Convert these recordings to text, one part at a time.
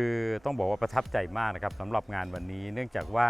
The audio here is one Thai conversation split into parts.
คือต้องบอกว่าประทับใจมากนะครับสำหรับงานวันนี้ เนื่องจากว่า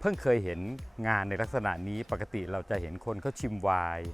เพิ่งเคยเห็นงานในลักษณะนี้ปกติเราจะเห็นคนเขาชิมไวน์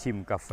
ชิมกาแฟ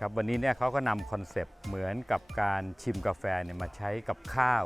ครับวันนี้เนี่ยเขาก็นำคอนเซปต์เหมือนกับการชิมกาแฟเนี่ยมาใช้กับข้าว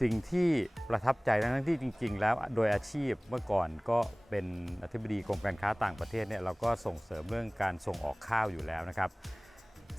สิ่งที่ประทับใจทั้งที่จริง ๆ แล้วโดยอาชีพเมื่อก่อนก็เป็นอธิบดีกรมการค้าต่างประเทศเนี่ยเราก็ส่งเสริมเรื่องการส่งออกข้าวอยู่แล้วนะครับ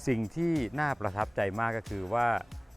สิ่งที่น่าประทับใจมากก็คือว่า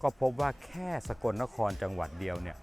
ก็พบว่าแค่สกลนครจังหวัดเดียวเนี่ย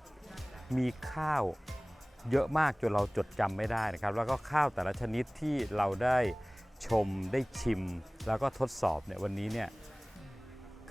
มีข้าวเยอะมากจนเราจดจำไม่ได้นะครับ แล้วก็ข้าวแต่ละชนิดที่เราได้ชมได้ชิม แล้วก็ทดสอบเนี่ยวันนี้เนี่ย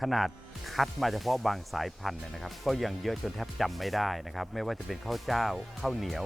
ขนาดคัดมาเฉพาะบางสายพันธุ์เนี่ยนะครับ ก็ยังเยอะจนแทบจำไม่ได้นะครับ ไม่ว่าจะเป็นข้าวเจ้าข้าวเหนียว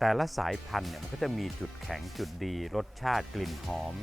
แต่ละสายพันธุ์เนี่ยมันก็จะมีจุดแข็งจุดดี รสชาติกลิ่นหอม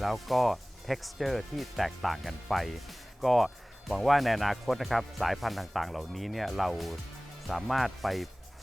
แล้วก็ texture ที่แตกต่างกันไป ก็ หวังว่าในอนาคตนะครับสายพันธุ์ต่างๆ เหล่านี้เนี่ยเราสามารถไป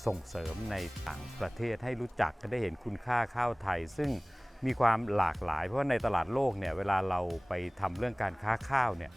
ส่งเสริมในต่างประเทศให้รู้จักได้เห็นคุณค่าข้าวไทย ซึ่งมีความหลากหลาย เพราะว่าในตลาดโลกเนี่ยเวลาเราไปทำเรื่องการค้าข้าวเนี่ย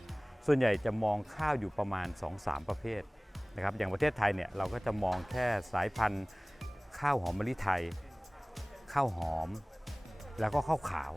ส่วนใหญ่จะมองข้าวอยู่ประมาณ 2-3 ประเภทนะครับอย่างประเทศไทยเนี่ยเราก็จะมองแค่สายพันธุ์ข้าวหอมมะลิไทย ข้าวหอม แล้วก็ข้าวขาว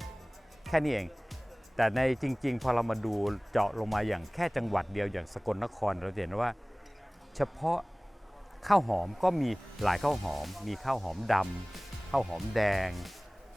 แค่นี้เอง แต่ในจริง ๆ พอเรามาดูเจาะลงมาอย่างแค่จังหวัดเดียวอย่างสกลนครเราเห็นว่า เฉพาะข้าวหอมก็มีหลายข้าวหอม มีข้าวหอมดำข้าวหอมแดง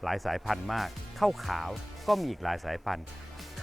หลายสายพันธุ์มากข้าวขาวก็มีอีกหลายสายพันธุ์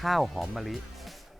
ข้าวหอมมะลิ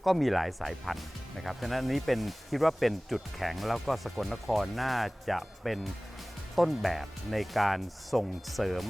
ก็มีหลายสายพันธุ์นะครับฉะนั้นนนี้เป็นคิดว่าเป็นจุดแข็งแล้วก็สกลนครน่าจะเป็นต้นแบบในการส่งเสริม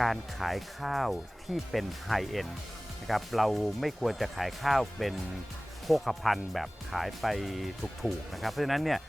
การขายข้าวที่เป็นไฮเอ็น นะครับเราไม่ควรจะขายข้าวเป็นโภคภัณฑ์แบบขายไปถูกๆนะครับเพราะฉะนั้นเนี่ย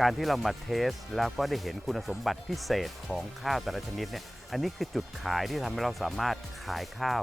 การที่เรามาเทสแล้วก็ได้เห็นคุณสมบัติพิเศษของข้าวแต่ละชนิดเนี่ยอันนี้คือจุดขายที่ทำให้เราสามารถขายข้าว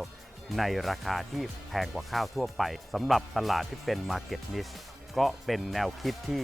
ในราคาที่แพงกว่าข้าวทั่วไปสำหรับตลาดที่เป็น Market Niche ก็เป็นแนวคิดที่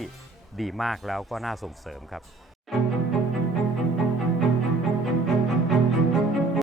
ดีมากแล้วก็น่าส่งเสริมครับ